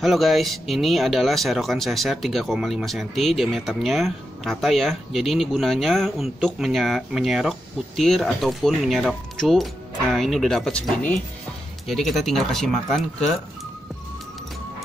Halo guys, ini adalah serokan seser 3,5 cm diameternya rata ya. Jadi ini gunanya untuk menyerok butir ataupun menyerok cu. Nah, ini udah dapat segini. Jadi kita tinggal kasih makan ke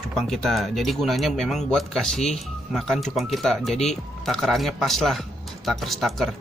cupang kita. Jadi gunanya memang buat kasih makan cupang kita. Jadi takarannya pas lah, staker-staker.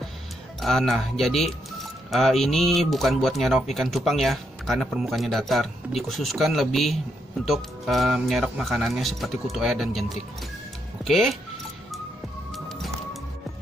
Uh, nah, jadi uh, ini bukan buat nyerok ikan cupang ya, karena permukaannya datar. Dikhususkan lebih untuk uh, menyerok makanannya seperti kutu air dan jentik. Oke.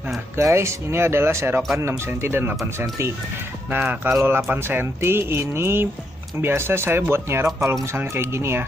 Nah, guys, ini adalah serokan 6 cm dan 8 cm. Nah, kalau 8 cm ini biasa saya buat nyerok kalau misalnya kayak gini ya.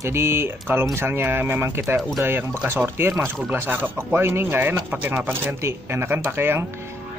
Jadi kalau misalnya memang kita udah yang bekas sortir masuk ke gelas aqua ini nggak enak pakai yang 8 cm. Enakan pakai yang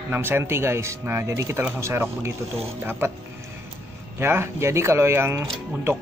6 cm, guys. Nah, jadi kita langsung serok begitu tuh, dapat. Ya, jadi kalau yang untuk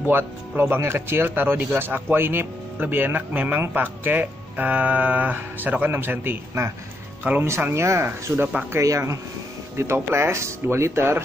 buat lubangnya kecil taruh di gelas aqua ini lebih enak memang pakai uh, serokan 6 cm nah kalau misalnya sudah pakai yang di toples 2 liter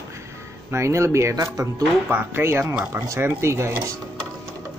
nah ini lebih enak tentu pakai yang 8 cm guys.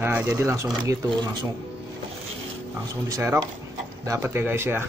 Nah jadi langsung begitu langsung langsung diserok dapat ya guys ya.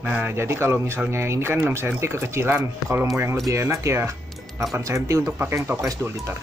Nah jadi kalau misalnya ini kan 6 cm kekecilan kalau mau yang lebih enak ya 8 cm untuk pakai yang toples 2 liter.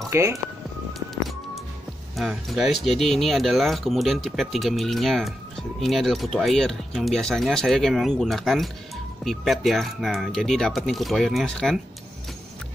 Oke? okay? Nah guys jadi ini adalah kemudian pipet 3 milinya. Ini adalah kutu air Yang biasanya saya memang menggunakan pipet ya. Nah jadi dapat nih kutu airnya kan?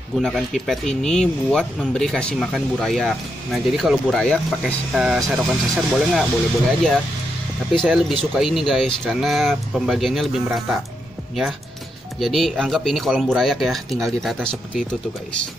Gunakan pipet ini buat memberi kasih makan burayak. Nah jadi kalau burayak pakai uh, serokan seser boleh nggak? Boleh-boleh aja. Tapi saya lebih suka ini guys Karena pembagiannya lebih merata Ya. Jadi anggap ini kolom burayak ya Tinggal ditata seperti itu tuh guys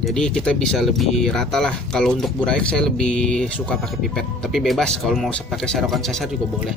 jadi kita bisa lebih rata lah. Kalau untuk buraik saya lebih suka pakai pipet. Tapi bebas kalau mau pakai serokan sesar juga boleh.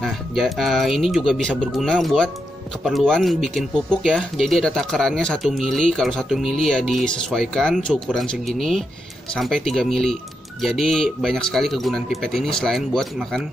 Nah uh, ini juga bisa berguna buat keperluan bikin pupuk ya. Jadi ada takarannya 1 mili. Kalau 1 mili ya disesuaikan ukuran segini sampai 3 mili. Jadi banyak sekali kegunaan pipet ini selain buat makan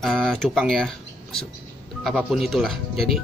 uh, cupang ya. Apa pun itulah. Jadi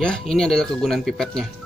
ya ini adalah kegunaan pipetnya